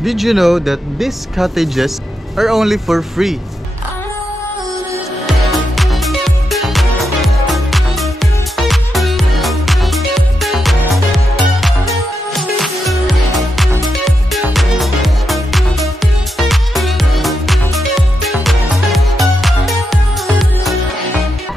Did you know that these cottages are only for free?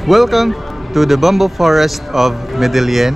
Welcome to the bamboo forest of Medellin.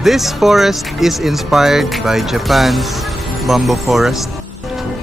This forest is inspired by Japan's bamboo forest.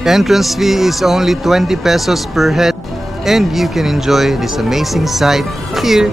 Entrance fee is only 20 pesos per head and you can enjoy this amazing sight here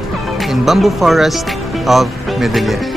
in bamboo forest of Medellin.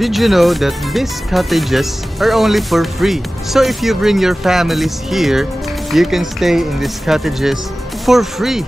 Did you know that these cottages are only for free? So if you bring your families here, you can stay in these cottages for free.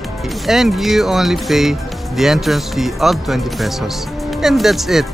And you only pay the entrance fee of 20 pesos. And that's it.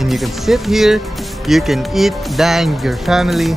And you can sit here, you can eat, dine your family,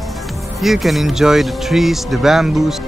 you can enjoy the trees, the bamboos,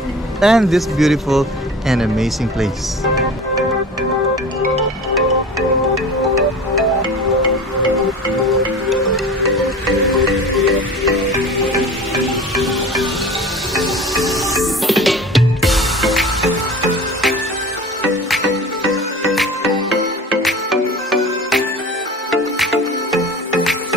and this beautiful and amazing place.